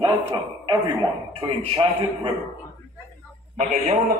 Welcome, everyone, to Enchanted River. Magayaw na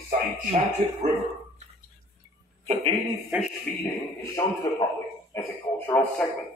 sa Enchanted River. The daily fish feeding is shown to the public as a cultural segment.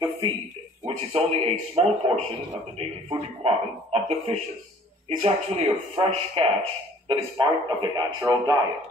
The feed, which is only a small portion of the daily food requirement of the fishes, is actually a fresh catch that is part of their natural diet.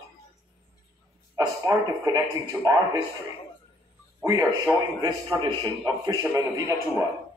As part of connecting to our history, we are showing this tradition of fishermen of Hinatuan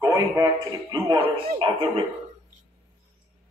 going back to the blue waters of the river.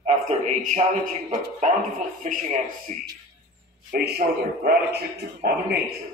After a challenging but bountiful fishing at sea, they show their gratitude to Mother Nature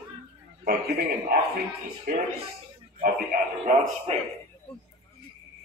by giving an offering to the spirits of the underground spring.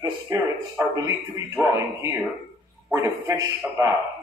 The spirits are believed to be dwelling here where the fish abound.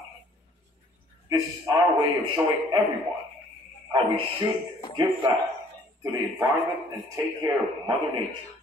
This is our way of showing everyone how we should give back to the environment and take care of Mother Nature.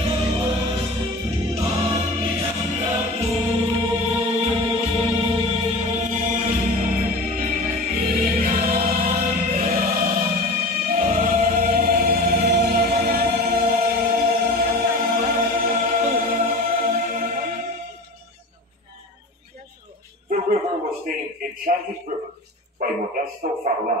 by Modesto Farran,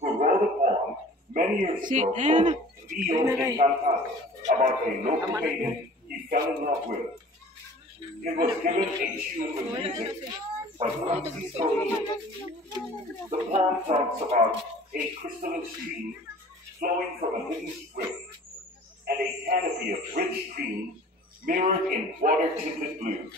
who wrote a poem many years ago called Dio about a local maiden he fell in love with. It was given a tune of music by Francisco The poem talks about a crystalline stream flowing from a hidden spring and a canopy of rich green mirrored in water-tinted blue.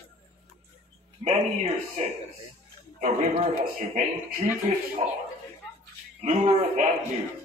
Many years since, the river has remained true to its color, bluer than new.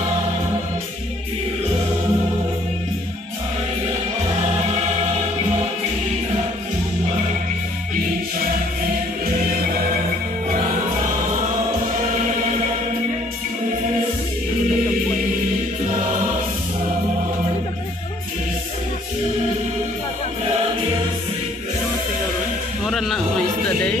Mura na may isda day.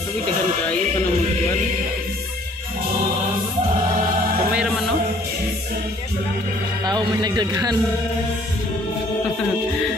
Sabi dagan kayo pa na magkuhan. Kamay raman no? Tao may nagdagan.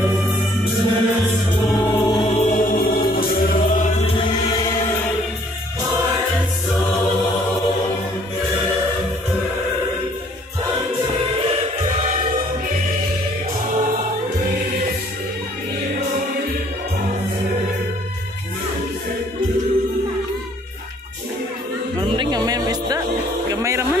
Gamay ra man.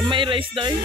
Gamay isda eh.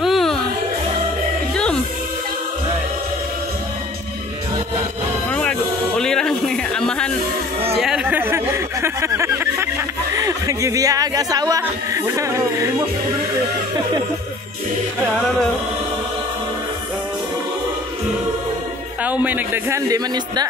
Hmm. Idum. Ano mga ulirang amahan. Yan. Gibiyaag asawa. Tao may nagdaghan, di man isda.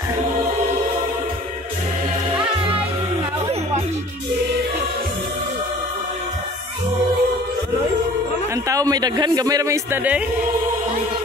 Ang tao may daghan, gamay ra may isda day.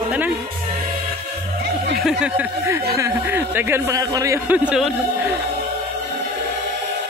Tana. daghan pang aquarium doon.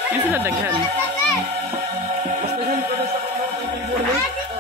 Yan sila daghan.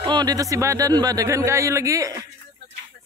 Oh, dito si Badan ba? Daghan kayo lagi.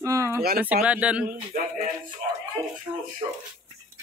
Oh, dito si Badan. That ends our cultural show.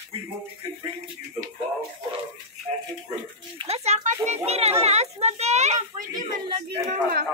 We hope you can bring with you the love for our enchanted river. Masakot na tira taas ba, be? Pwede man lagi, mama.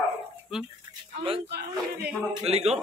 Maligo?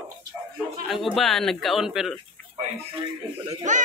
Ang uban, nagkaon pero... Ma!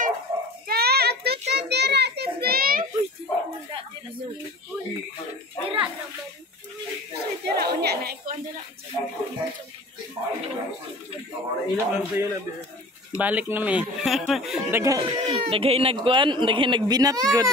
Balik na me. dagay dagay nagkuan, dagay nagbinat gud.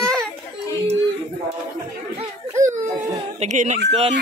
Dagay nagkuan.